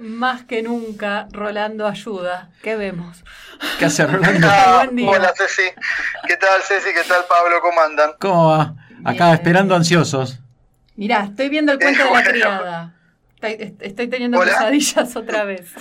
Más que nunca, Rolando ayuda. ¿Qué vemos? ¿Qué hace Rolando? Buen día. Hola Ceci. ¿Qué tal Ceci? ¿Qué tal Pablo? ¿Cómo andan? ¿Cómo va? Acá esperando ansiosos. Mirá, estoy viendo el cuento de la criada. Estoy, teniendo pesadillas otra vez.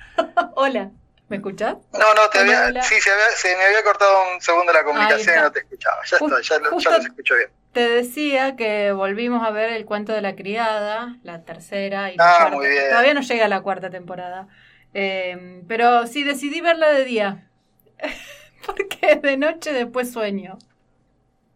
Hola. ¿Me escuchás? No, no, te había, sí, se, me había cortado un segundo la comunicación y no te escuchaba. Ya, está, ya, ya los escucho bien. Te decía que volvimos a ver el cuento de la criada, la tercera y la ah, Muy bien. Todavía no llega a la cuarta temporada. Eh, pero sí decidí verla de día. Porque de noche después sueño.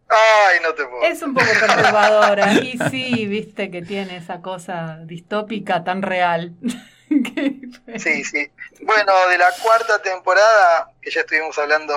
Ay, no te puedo. Es un poco perturbadora. y sí, viste que tiene esa cosa distópica tan real. sí, sí. Bueno, de la cuarta temporada, que ya estuvimos hablando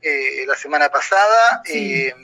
eh, la semana pasada, eh,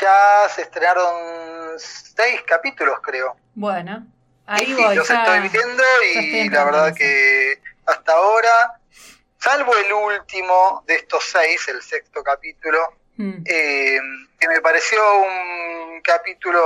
ya se estrenaron seis capítulos, creo. Bueno, ahí voy. Los estoy viendo y la verdad que hasta ahora, salvo el último de estos seis, el sexto capítulo, hmm. eh, que me pareció un capítulo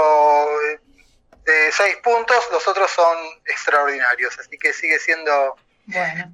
de seis puntos, los otros son extraordinarios, así que sigue siendo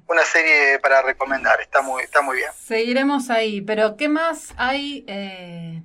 una serie para recomendar, está muy, está muy bien. Seguiremos ahí, pero ¿qué más hay? Eh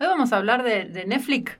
Hoy vamos a hablar de, Netflix.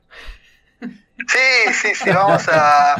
Sí, sí, sí, vamos a,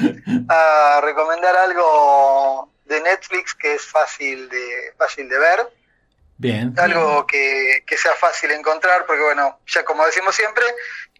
recomendar algo de Netflix que es fácil de, fácil de ver. Bien. Algo que, sea fácil encontrar, porque bueno, ya como decimos siempre,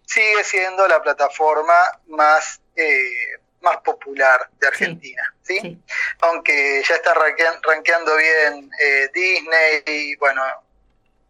sigue siendo la plataforma más, eh, más popular de Argentina, ¿sí? Aunque ya está rankeando bien eh, Disney y bueno,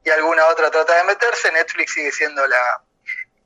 y alguna otra trata de meterse, Netflix sigue siendo la,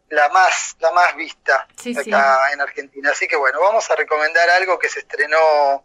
la más la más vista acá en Argentina. Así que bueno, vamos a recomendar algo que se estrenó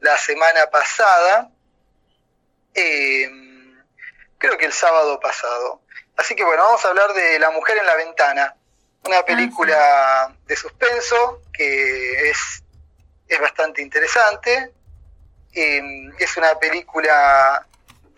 la semana pasada, em, creo que el sábado pasado. Así que bueno, vamos a hablar de La Mujer en la Ventana, una película de suspenso que es, es bastante interesante. Em, es una película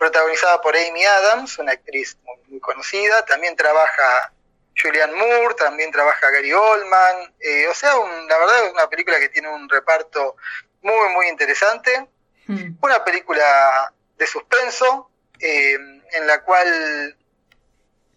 protagonizada por Amy Adams, una actriz muy, conocida. También trabaja Julianne Moore, también trabaja Gary Oldman. Eh, o sea, la verdad es una película que tiene un reparto muy, muy interesante. Hmm. Una película de suspenso, eh, en la cual,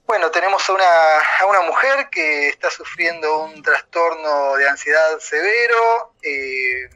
bueno, tenemos a una, a una mujer que está sufriendo un trastorno de ansiedad severo. Eh,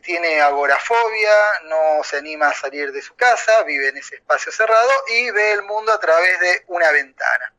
tiene agorafobia, no se anima a salir de su casa, vive en ese espacio cerrado y ve el mundo a través de una ventana.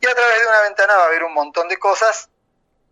Y a través de una ventana va a haber un montón de cosas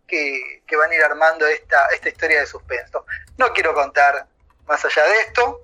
que, van a ir armando esta, esta historia de suspenso. No quiero contar más allá de esto,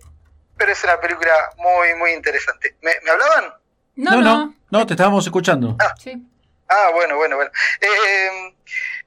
pero es una película muy, muy interesante. ¿Me, hablaban? No, no, no, te estábamos escuchando. Ah, sí. ah bueno, bueno, bueno. Eh,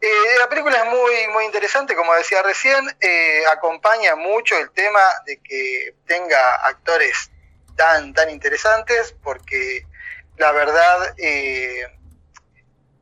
eh, la película es muy, muy interesante, como decía recién, eh, acompaña mucho el tema de que tenga actores tan, tan interesantes, porque la verdad, eh,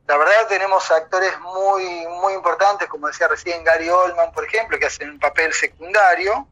la verdad tenemos actores muy, muy importantes, como decía recién Gary Oldman, por ejemplo, que hacen un papel secundario,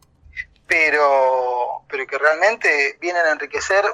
pero, pero que realmente vienen a enriquecer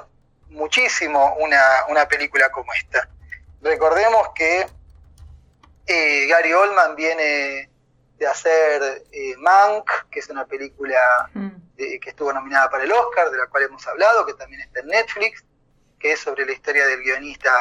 muchísimo una, una película como esta. Recordemos que eh, Gary Oldman viene de hacer eh, Mank, que es una película mm. que estuvo nominada para el Oscar, de la cual hemos hablado, que también está en Netflix, que es sobre la historia del guionista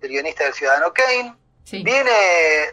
del guionista del Ciudadano Kane. Viene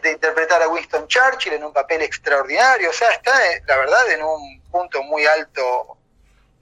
de interpretar a Winston Churchill en un papel extraordinario, o sea, está, eh, la verdad, en un punto muy alto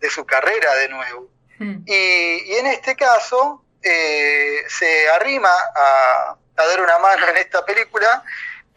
de su carrera de nuevo. Mm. Y, en este caso se arrima a, a dar una mano en esta película,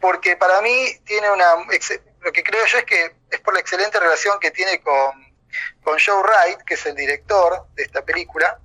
porque para mí tiene una... Lo que creo yo es que es por la excelente relación que tiene con, con Joe Wright, que es el director de esta película,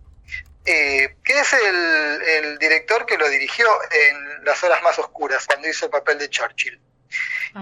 eh, que es el, director que lo dirigió en Las Horas Más Oscuras, cuando hizo el papel de Churchill.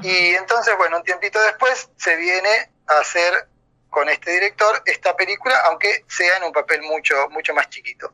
Y entonces, bueno, un tiempito después se viene a hacer con este director esta película, aunque sea en un papel mucho, mucho más chiquito.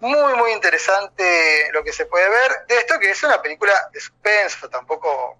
Muy, muy interesante lo que se puede ver de esto, que es una película de suspenso, tampoco,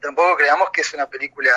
tampoco creamos que es una película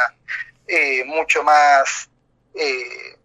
eh, mucho más, eh,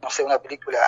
no sé, una película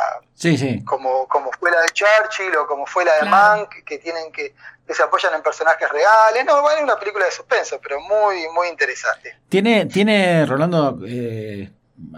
Como, como fue la de Churchill o como fue la de Mank, que tienen que, que se apoyan en personajes reales. No, bueno, es una película de suspenso, pero muy, muy interesante. Tiene, tiene Rolando, eh,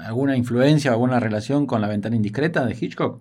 alguna influencia, alguna relación con La ventana indiscreta de Hitchcock?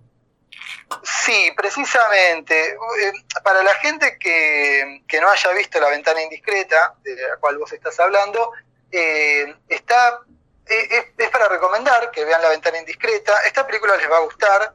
Sí, precisamente. Eh, para la gente que, no haya visto La ventana indiscreta, de la cual vos estás hablando, eh, está es, es, para recomendar que vean La ventana indiscreta. Esta película les va a gustar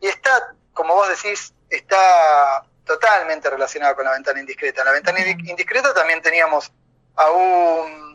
y está, como vos decís, está totalmente relacionada con La ventana indiscreta. En La ventana indiscreta también teníamos a un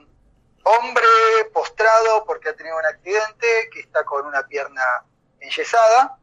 hombre postrado porque ha tenido un accidente, que está con una pierna enyesada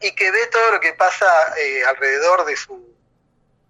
y que ve todo lo que pasa eh, alrededor de su,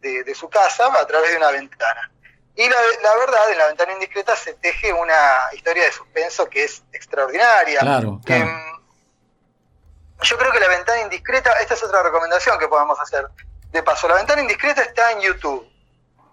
de, su casa a través de una ventana. Y la, verdad, en la ventana indiscreta se teje una historia de suspenso que es extraordinaria. Claro, em, yo creo que la ventana indiscreta, esta es otra recomendación que podemos hacer. De paso, la ventana indiscreta está en YouTube.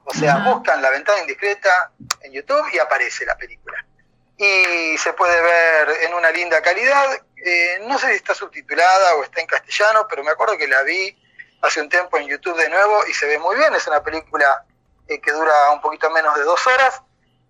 O sea, buscan la ventana indiscreta en YouTube y aparece la película. Y se puede ver en una linda calidad. Eh, no sé si está subtitulada o está en castellano, pero me acuerdo que la vi hace un tiempo en YouTube de nuevo y se ve muy bien. Es una película eh, que dura un poquito menos de dos horas.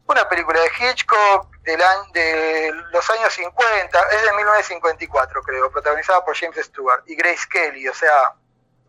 Una película de Hitchcock del de los años 50, es de 1954 creo, protagonizada por James Stewart y Grace Kelly, o sea,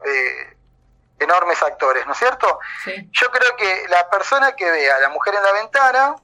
eh, enormes actores, ¿no es cierto? Yo creo que la persona que vea a la mujer en la ventana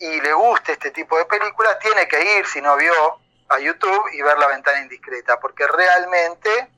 y le guste este tipo de películas, tiene que ir, si no vio, a YouTube y ver La Ventana Indiscreta, porque realmente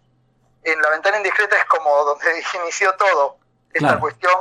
en La Ventana Indiscreta es como donde inició todo, esta cuestión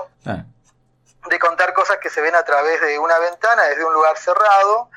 de contar cosas que se ven a través de una ventana, desde un lugar cerrado,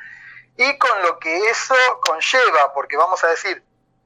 y con lo que eso conlleva, porque vamos a decir,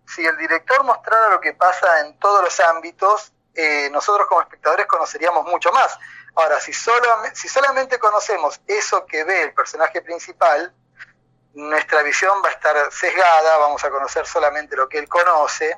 si el director mostrara lo que pasa en todos los ámbitos, eh, nosotros como espectadores conoceríamos mucho más. Ahora, si, solo, si solamente conocemos eso que ve el personaje principal, nuestra visión va a estar sesgada, vamos a conocer solamente lo que él conoce,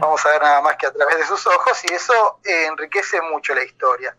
vamos a ver nada más que a través de sus ojos y eso eh, enriquece mucho la historia.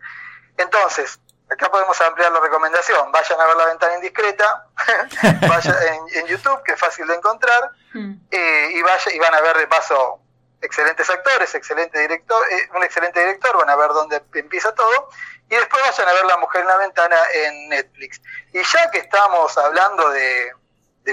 Entonces, acá podemos ampliar la recomendación, vayan a ver la ventana indiscreta, vayan en, YouTube, que es fácil de encontrar, hmm. eh, y, vaya, y van a ver de paso excelentes actores, excelente director, eh, un excelente director, van a ver dónde empieza todo, y después vayan a ver La Mujer en la Ventana en Netflix. Y ya que estamos hablando de,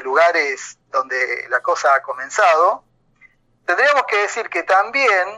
lugares donde la cosa ha comenzado, tendríamos que decir que también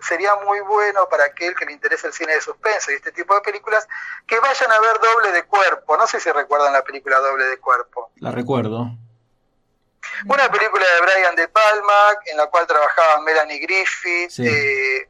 sería muy bueno para aquel que le interese el cine de suspenso y este tipo de películas, que vayan a ver Doble de Cuerpo. No sé si recuerdan la película Doble de Cuerpo. La recuerdo. Una película de Brian De Palma, en la cual trabajaba Melanie Griffith. Eh,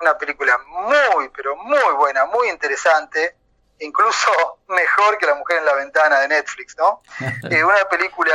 una película muy, pero muy buena, muy interesante. Incluso mejor que La Mujer en la Ventana de Netflix, ¿no? Eh, una película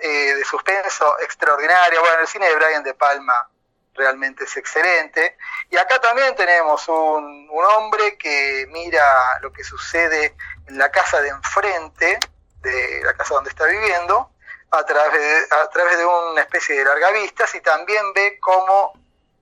eh, de suspenso extraordinaria. Bueno, el cine de Brian De Palma realmente es excelente. Y acá también tenemos un, un hombre que mira lo que sucede en la casa de enfrente, de la casa donde está viviendo, a través de, a través de una especie de largavistas y también ve cómo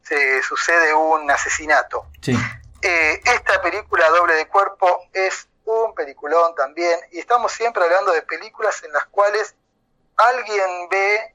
se sucede un asesinato. Eh, esta película Doble de Cuerpo es un peliculón también y estamos siempre hablando de películas en las cuales alguien ve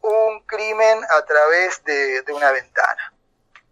un crimen a través de, una ventana.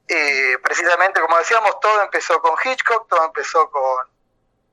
Eh, precisamente, como decíamos, todo empezó con Hitchcock, todo empezó con,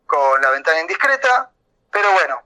con La ventana indiscreta, pero bueno,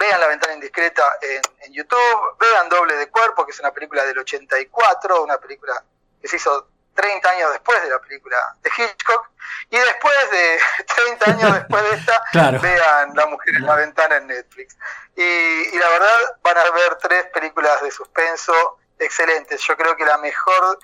vean La ventana indiscreta en, YouTube, vean Doble de Cuerpo, que es una película del 84, una película que se hizo 30 años después de la película de Hitchcock, y después de 30 años después de esta, vean La mujer en la ventana en Netflix. Y, la verdad van a ver tres películas de suspenso excelentes. Yo creo que la mejor,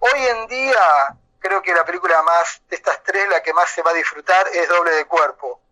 hoy en día, creo que la película más, de estas tres, la que más se va a disfrutar es Doble de Cuerpo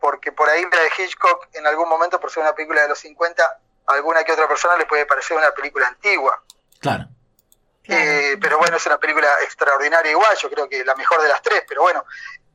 porque por ahí la de Hitchcock en algún momento, por ser una película de los 50, a alguna que otra persona le puede parecer una película antigua. Claro. Eh, pero bueno, es una película extraordinaria igual, yo creo que la mejor de las tres, pero bueno,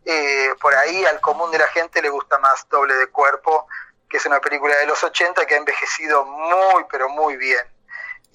eh, por ahí al común de la gente le gusta más Doble de Cuerpo, que es una película de los 80 que ha envejecido muy, pero muy bien.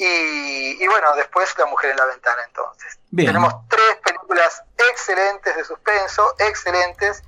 Y, bueno, después La Mujer en la Ventana entonces. Tenemos tres películas excelentes de suspenso, excelentes,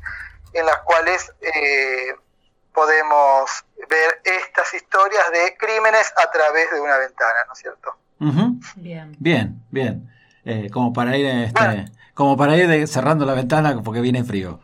en las cuales eh, podemos ver estas historias de crímenes a través de una ventana, ¿no es cierto? Bien. Bien, bien. Eh, como para ir, este, como para ir cerrando la ventana porque viene frío.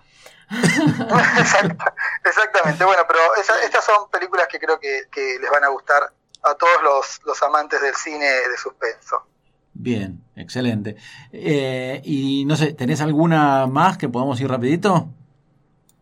exactamente, bueno, pero estas son películas que creo que, les van a gustar a todos los, los amantes del cine de suspenso. Bien, excelente. Eh, y no sé, ¿tenés alguna más que podamos ir rapidito?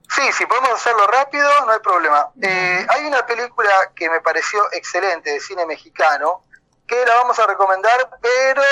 Sí, si podemos hacerlo rápido, no hay problema. Eh, hay una película que me pareció excelente de cine mexicano, que la vamos a recomendar, pero,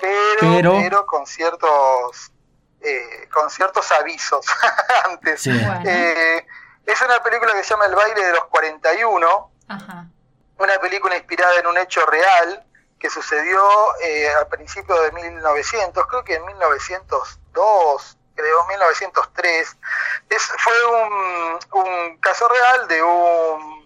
pero, pero, con ciertos eh, con ciertos avisos antes. Eh, es una película que se llama El baile de los 41, una película inspirada en un hecho real que sucedió eh, a principios de 1900, creo que en 1902, creo, 1903. Es, fue un, un caso real de un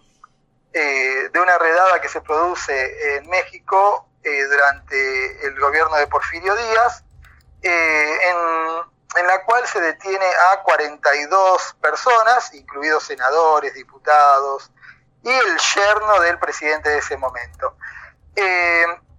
eh, de una redada que se produce en México eh, durante el gobierno de Porfirio Díaz, en, en, la cual se detiene a 42 personas, incluidos senadores, diputados y el yerno del presidente de ese momento.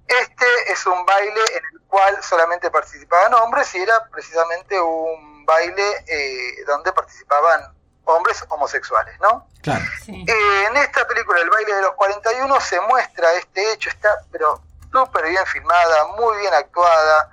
Este es un baile en el cual solamente participaban hombres y era precisamente un baile eh, donde participaban hombres homosexuales, ¿no? Claro. Eh, en esta película, El baile de los 41, se muestra este hecho, está pero súper bien filmada, muy bien actuada.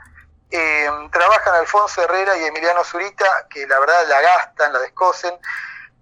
Eh, trabajan Alfonso Herrera y Emiliano Zurita, que la verdad la gastan, la descosen.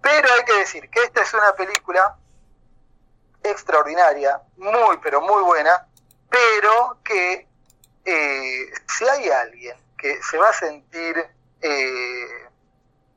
Pero hay que decir que esta es una película extraordinaria, muy, pero muy buena, pero que eh, si hay alguien que se va a sentir eh,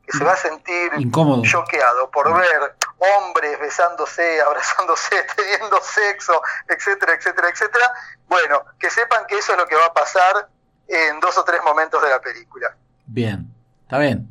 que se va a sentir Incómodo. choqueado por ver hombres besándose, abrazándose, teniendo sexo, etcétera, etcétera, etcétera, bueno, que sepan que eso es lo que va a pasar en dos o tres momentos de la película. Bien, está bien.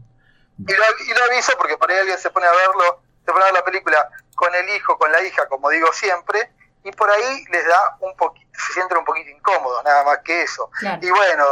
Y lo, y lo aviso porque por ahí alguien se pone a verlo, se pone a ver la película con el hijo, con la hija, como digo siempre, y por ahí les da un poquito, se sienten un poquito incómodos, nada más que eso. Y bueno,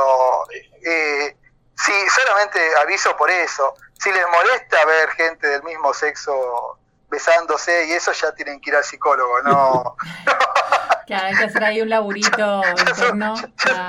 eh, sí, solamente aviso por eso. Si les molesta ver gente del mismo sexo besándose y eso ya tienen que ir al psicólogo, no. claro, hay que hacer ahí un laburito interno.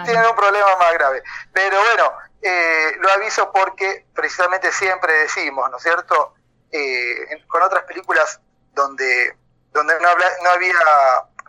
Tienen un problema más grave. Pero bueno, eh, lo aviso porque precisamente siempre decimos, ¿no es cierto? Eh, con otras películas donde, donde no, habla, no había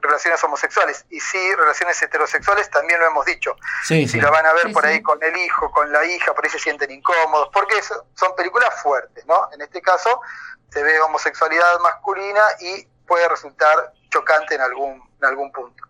relaciones homosexuales y sí relaciones heterosexuales también lo hemos dicho. si lo van a ver por ahí con el hijo, con la hija, por ahí se sienten incómodos, porque son películas fuertes, ¿no? En este caso se ve homosexualidad masculina y puede resultar chocante en algún, en algún punto.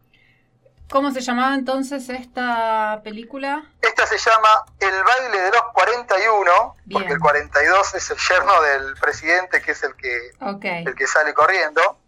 ¿Cómo se llamaba entonces esta película? Esta se llama El baile de los 41, porque el 42 es el yerno del presidente, que es el que, el que sale corriendo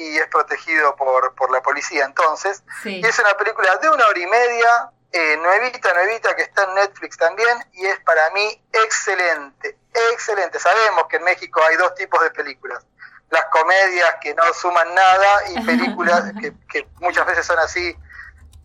y es protegido por, por la policía entonces. Y es una película de una hora y media, eh, nuevita, nuevita, que está en Netflix también, y es para mí excelente, excelente. Sabemos que en México hay dos tipos de películas. Las comedias que no suman nada y películas que, que muchas veces son así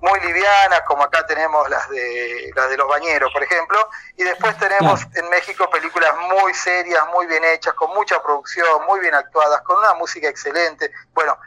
muy livianas, como acá tenemos las de, las de los bañeros, por ejemplo, y después tenemos en México películas muy serias, muy bien hechas, con mucha producción, muy bien actuadas, con una música excelente. Bueno,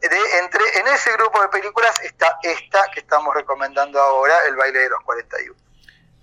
de, entre, en ese grupo de películas está esta que estamos recomendando ahora, El baile de los 41.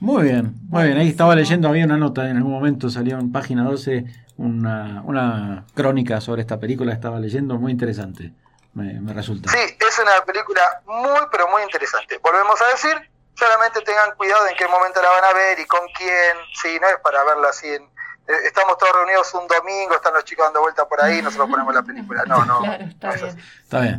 Muy bien, muy bien. Ahí estaba leyendo, había una nota, en algún momento salió en página 12 una, una crónica sobre esta película, estaba leyendo, muy interesante me, resulta. Sí, es una película muy, pero muy interesante. Volvemos a decir, solamente tengan cuidado en qué momento la van a ver y con quién. Sí, no es para verla así en, eh, estamos todos reunidos un domingo, están los chicos dando vuelta por ahí, nosotros ponemos la película. No, no. Claro, está, bien. está bien.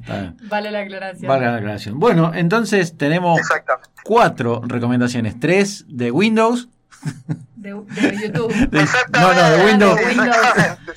Está bien, Vale la aclaración. Vale la aclaración. Bueno, entonces tenemos cuatro recomendaciones. Tres de Windows, de, YouTube. no, no, de Windows. De Windows.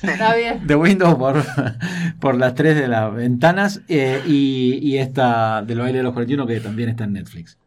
Está bien. De Windows por, por las tres de las ventanas eh, y, y, esta del baile de los 41 que también está en Netflix.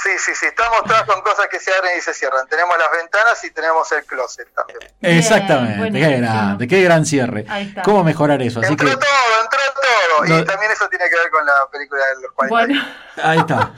Sí, sí, sí, estamos todas con cosas que se abren y se cierran. Tenemos las ventanas y tenemos el closet también. Exactamente, qué grande, qué gran cierre. ¿Cómo mejorar eso? Así entró todo, entró todo. Y también eso tiene que ver con la película de los 40. Bueno. Ahí está.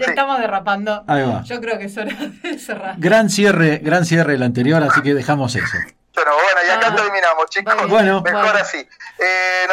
Estamos derrapando. Ahí va. Yo creo que es hora de cerrar. Gran cierre, gran cierre el anterior, así que dejamos eso. Bueno, bueno, y acá ah, terminamos, chicos. Bueno, mejor así. Eh,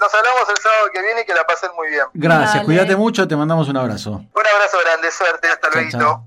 nos, hablamos el sábado que viene y que la pasen muy bien. Gracias, cuídate mucho, te mandamos un abrazo. Un abrazo grande, suerte, hasta luego.